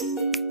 you